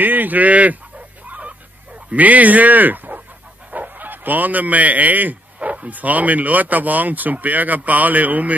Michel! Michel! Spanne mal ein und fahr mit dem Lotterwagen zum Berger Pauli um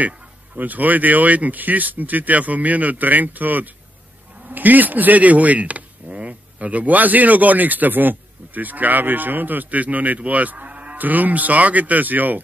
und hol die alten Kisten, die der von mir noch trennt hat. Kisten soll ich holen. Ja, Ja, da weiß ich noch gar nichts davon. das glaube ich schon, dass du das noch nicht weißt. Drum sage ich das ja.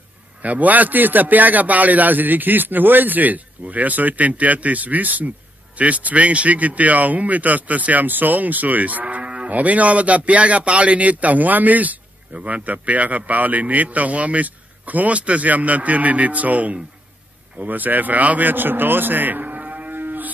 Ja, weiß das der Berger Pauli, dass ich die Kisten holen soll? Woher soll denn der das wissen? Deswegen schicke ich dir auch um, dass du sie am sagen sollst. Aber wenn aber der Berger Pauli nicht daheim ist, Ja, wenn der Berger Pauli nicht daheim ist, kannst du es ihm natürlich nicht sagen. Aber seine Frau wird schon da sein.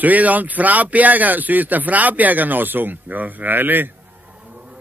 soll ich dann die Frau Berger, soll ich der Frau Berger noch sagen? Ja, freilich.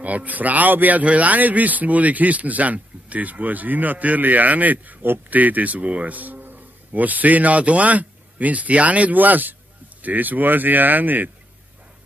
Ja, die Frau wird halt auch nicht wissen, wo die Kisten sind. Das weiß ich natürlich auch nicht, ob die das weiß. Was soll ich noch tun, wenn's die auch nicht weiß? Das weiß ich auch nicht.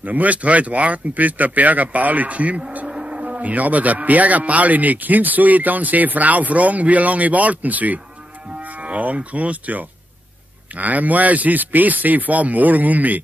Du musst halt warten, bis der Berger Pauli kommt. Wenn aber der Berger Pauli nicht kommt, soll ich dann seine Frau fragen, wie lange ich warten soll. Fragen kannst ja. Einmal, es ist besser, ich fahr morgen um mich.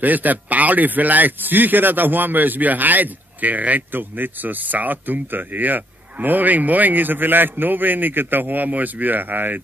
Da ist der Pauli vielleicht sicherer daheim als wir heute. Gerät doch nicht so saudumm daher. Morgen, morgen ist er vielleicht noch weniger daheim als wir heute.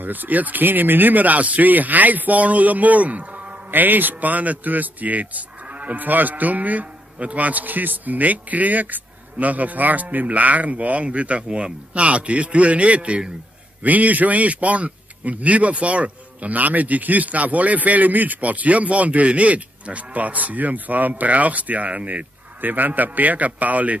Jetzt, jetzt kenne ich mich nicht mehr aus. Soll ich heute fahren oder morgen? Einspannen tust jetzt. Und fahrst dumm und wenn's Kisten nicht kriegst, nachher fahrst mit dem leeren Wagen wieder heim. Na, das tue ich nicht. denn Wenn ich schon einspann und lieber fahr, dann nehme ich die Kisten auf alle Fälle mit. Spazieren fahren tue ich nicht. Na, spazieren fahren brauchst du ja auch nicht. Denn wenn der Berger Pauli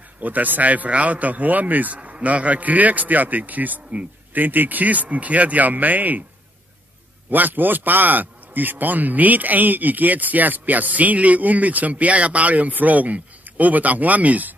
oder seine Frau daheim ist, nachher kriegst du ja die Kisten. Denn die Kisten gehört ja mei. Weißt was, Bauer? Ich spann nicht ein, ich geh jetzt erst persönlich um mit zum Bergerball und fragen, ob er daheim ist.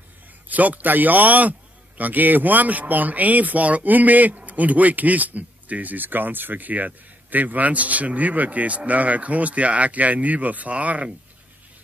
Sagt er ja, dann geh ich heim, spann ein, fahr um mich und hol Kisten. Das ist ganz verkehrt. Denn wenn's schon rübergehst, nachher kannst du ja auch gleich rüberfahren.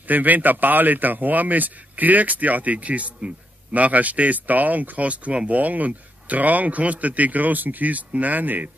Denn wenn der Pauli daheim ist, kriegst du ja die Kisten. Nachher stehst da und hast keinen Wagen und tragen kannst du die großen Kisten auch nicht.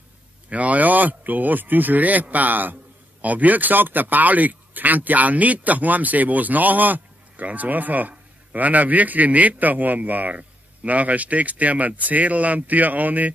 Ja, ja, da hast du schon recht, Bauer. Aber wie gesagt, der Pauli kann ja auch nicht daheim sein, was nachher? Ganz einfach. Wenn er wirklich nicht daheim war, nachher steckst du ihm einen Zettel an dir an,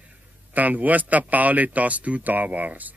dann weiß der Pauli, dass du da warst.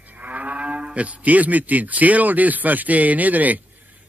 Jetzt das mit den Zettel, das verstehe ich nicht recht.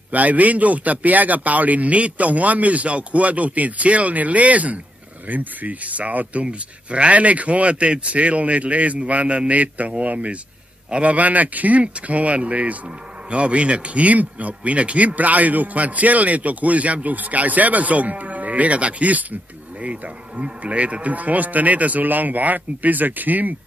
Weil wenn doch der Berger Pauli nicht daheim ist, dann kann er doch den Zettel nicht lesen. Rimpfig, saudumms. Freilich kann er den Zettel nicht lesen, wenn er nicht daheim ist. Aber wenn er kommt, kann er ihn lesen. Ja, wenn er kommt, na, wenn er kommt, brauche ich doch keinen Zettel nicht, da kann ich ihm doch gleich selber sagen. Wegen der Kisten. Bläder, Bläder. Du kannst ja nicht so lang warten, bis er kommt.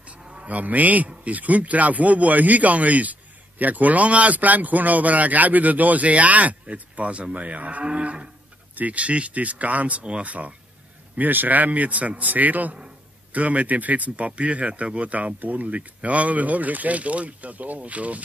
Ja, mei, das kommt drauf an, wo er hingegangen ist. Der kann lang ausbleiben, kann aber auch gleich wieder da sein auch. Jetzt pass einmal auf, Michel. Die Geschichte ist ganz einfach. Wir schreiben jetzt einen Zettel, tu mit dem fetzen Papier her, da wo da am Boden liegt. Ja, aber hab ich schon da liegt er da. So,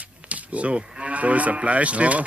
so, da ist ein Bleistift Ja.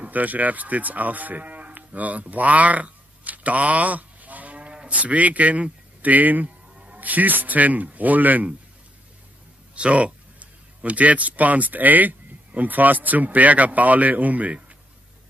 und da schreibst du jetzt auf. Ja. War da zwegen den Kisten holen. So, und jetzt spannst ein und fährst zum Berger Pauli um.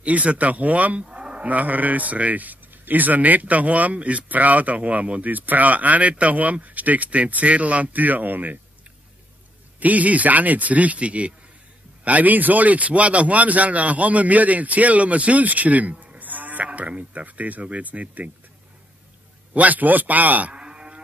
Ist er daheim, nachher ist recht. Ist er nicht daheim, ist Frau daheim. Und ist Frau auch nicht daheim, steckst den Zettel an dir an. Das ist auch nicht das Richtige. Weil wenn so alle zwei daheim sind, dann haben wir mir den Zettel umsonst geschrieben. Sakrament, auf das hab ich jetzt nicht gedacht. Weißt was, Bauer?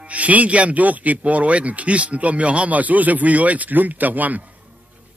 Schenk ihm doch die paar alten Kisten da, wir haben so, so viel altes Klump daheim.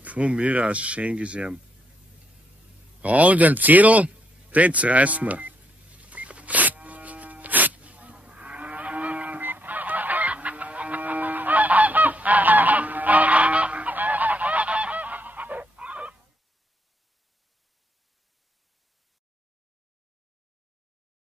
Von mir aus schenke ich ihm. Ja, und den Zettel? Den zerreißen wir.